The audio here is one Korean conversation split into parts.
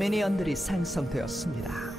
미니언들이 생성되었습니다.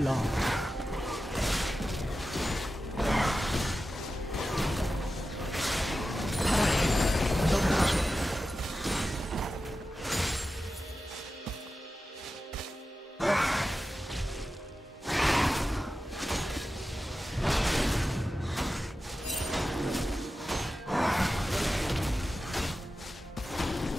Blood.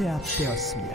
제압되었습니다.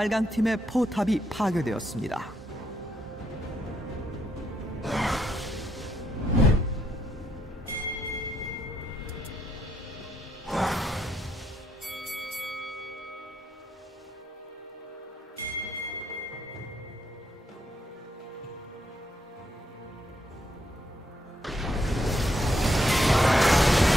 빨강 팀의 포탑이 파괴되었습니다.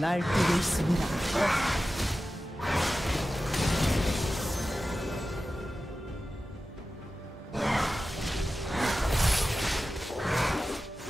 날뛰고 있습니다.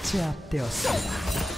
제압되었습니다.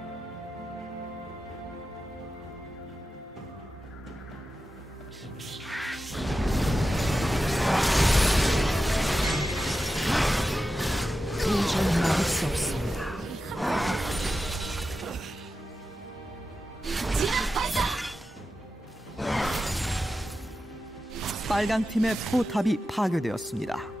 빨강 팀의 포탑이 파괴되었습니다.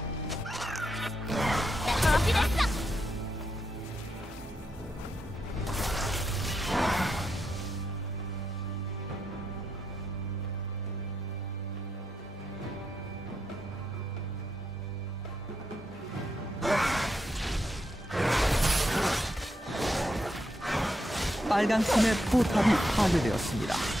빨간 팀의 포탑이 파괴되었습니다.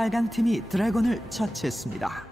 빨간 팀이 드래곤을 처치했습니다.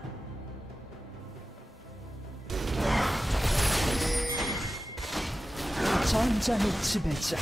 전장의 지배자.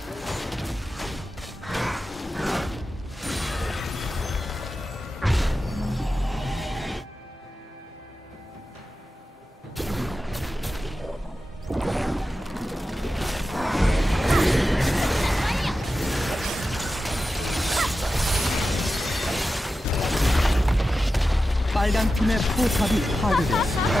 팀의 포탑이 파괴되었습니다.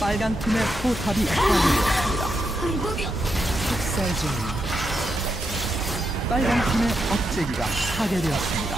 빨간 팀의 포탑이 파괴되었습니다. 학살 중 빨간 팀의 억제기가 파괴되었습니다.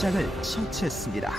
남작을 처치했습니다.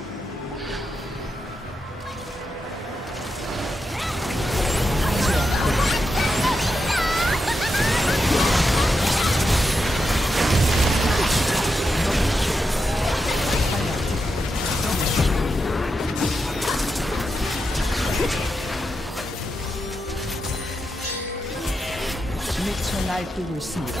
날뛰고 있습니다.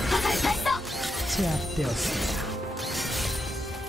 제압되었습니다.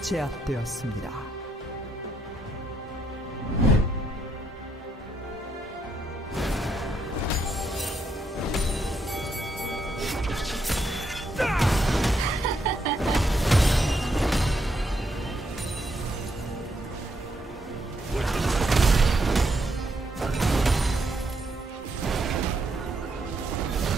제압되었습니다.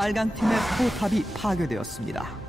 빨간 팀의 포탑이 파괴되었습니다.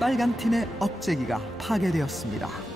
빨간 팀의 억제기가 파괴되었습니다.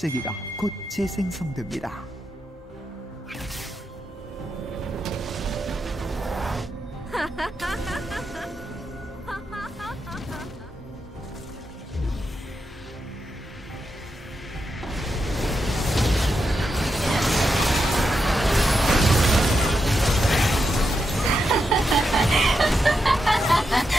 억제기가 곧 재생성됩니다.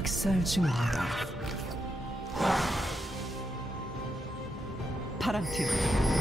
학살 중입니다. 파란 팀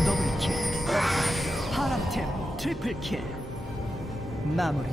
더블킬, 파란 팀 트리플킬. 마무리.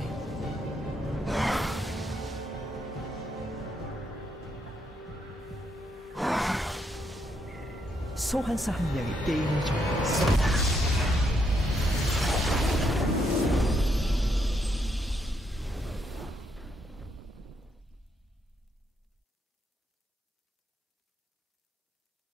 소환사 한 명이 게임을 종료했습니다.